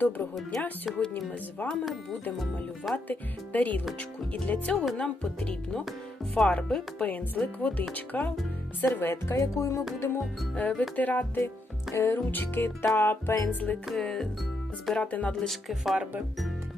доброго дня! Сьогодні ми з вами будемо малювати тарілочку. І для цього нам потрібно фарби, пензлик, водичка, серветка, якою ми будемо е, витирати е, ручки та пензлик, е, збирати надлишки фарби.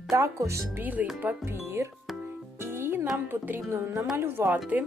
Також білий папір. І нам потрібно намалювати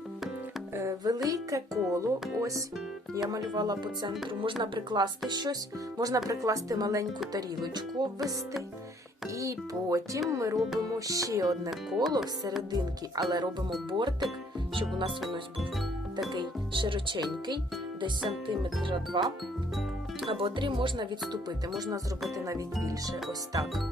велике коло. Ось. Я малювала по центру. Можна прикласти щось, можна прикласти маленьку тарілочку, обвести. І потім ми робимо ще одне коло всерединки, але робимо бортик, щоб у нас воно був такий широченький, десь сантиметра два або три можна відступити, можна зробити навіть більше. Ось так.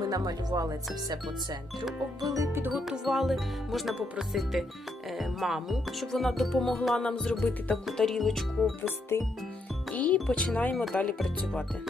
Ми намалювали це все по центру, обвели, підготували. Можна попросити е, маму, щоб вона допомогла нам зробити таку тарілочку обвести. І починаємо далі працювати.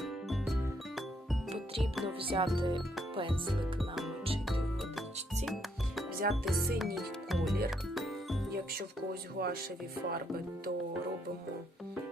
Потрібно взяти пензлик, намочити в водичці, взяти синій колір. Якщо в когось гуашеві фарби, то робимо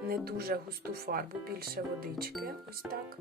не дуже густу фарбу, більше водички. Ось так.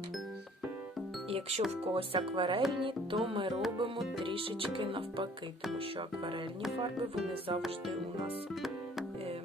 Якщо в когось акварельні, то ми робимо трішечки навпаки, тому що акварельні фарби вони завжди у нас е,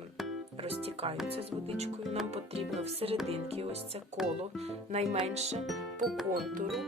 розтікаються з водичкою. Нам потрібно всерединки ось це коло найменше по контуру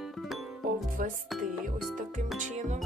обвести ось таким чином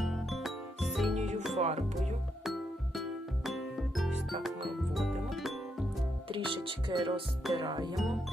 синьою фарбою. Ось так ми обводимо, трішечки розтираємо.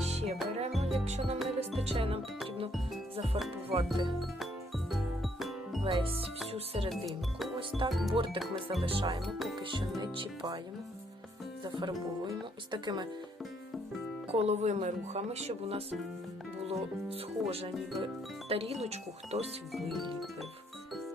Ще беремо, якщо нам не вистачає, нам потрібно зафарбувати весь всю серединку. Ось так. Бортик ми залишаємо, поки що не чіпаємо, зафарбовуємо ось такими коловими рухами, щоб у нас було схоже, ніби тарілочку хтось виліпив.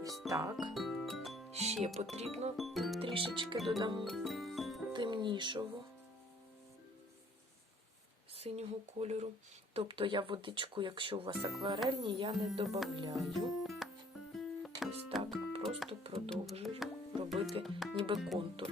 Ось так. Ще потрібно трішечки додамо темнішого синього кольору. Тобто я водичку, якщо у вас акварельні, я не додаю. Ось так, а просто продовжую робити ніби контур.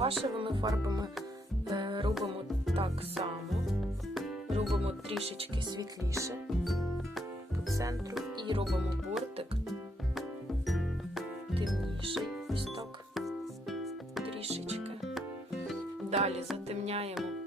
Гуашевими фарбами е, робимо так само, робимо трішечки світліше по центру і робимо бортик темніший. Ось так, трішечки. Далі затемняємо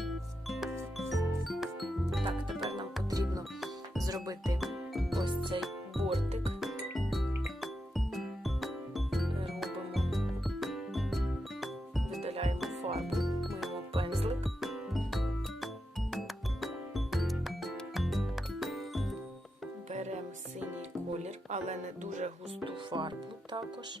але не дуже густу фарбу також.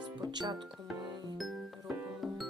Спочатку ми робимо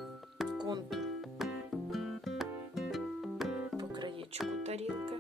контур по краєчку тарілки.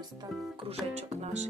Ось так кружечок наш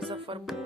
зафарбовуємо.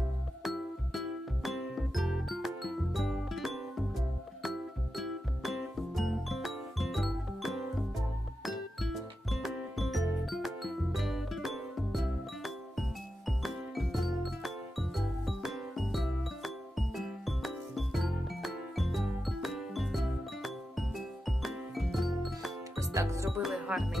Так зробили гарний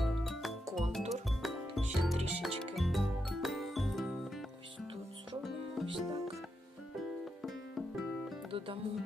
контур. Ще трішечки. Ось тут зробимо ось так. Додамо.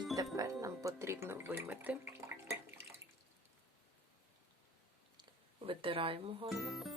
І тепер нам потрібно вимити. Витираємо гарно.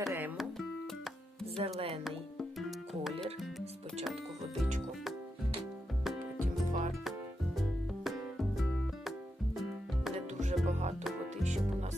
Беремо зелений колір. Спочатку водичку, потім фарб. Не дуже багато води, щоб у нас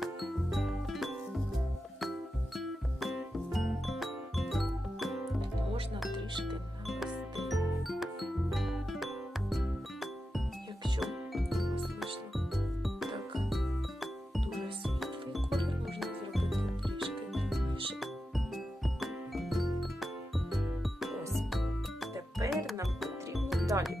далі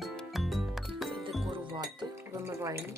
задекорувати. Вимиваємо.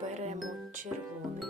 Беремо червоний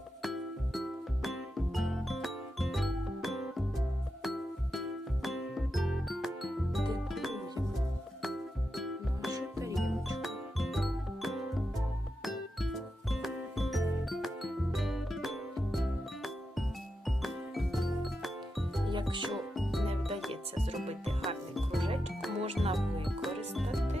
Якщо не вдається зробити гарний кружечок, можна використати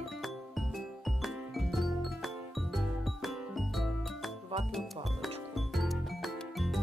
ватну паличку.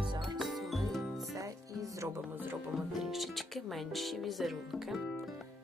Зараз ми це і зробимо. Зробимо трішечки менші візерунки.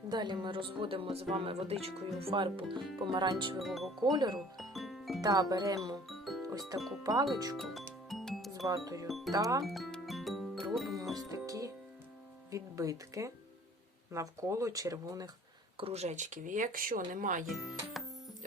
Далі ми розводимо з вами водичкою фарбу помаранчевого кольору та беремо ось таку паличку з ватою та відбитки навколо червоних кружечків. І якщо немає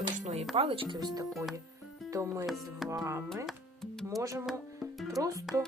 ручної палички, ось такої, то ми з вами можемо просто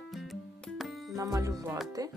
намалювати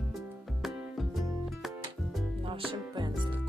нашим пензликом.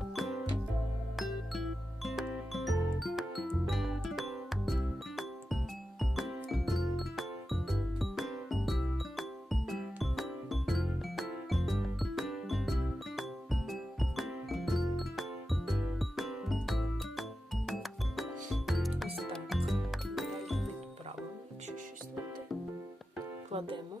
Кладемо.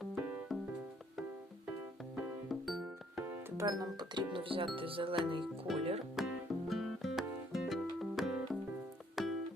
Тепер нам потрібно взяти зелений колір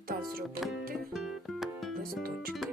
та зробити листочки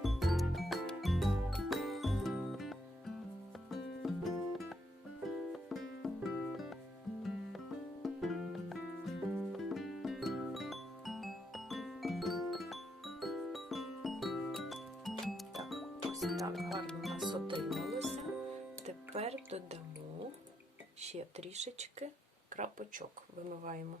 ще трішечки крапочок. Вимиваємо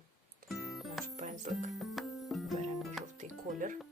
наш пензлик, беремо жовтий колір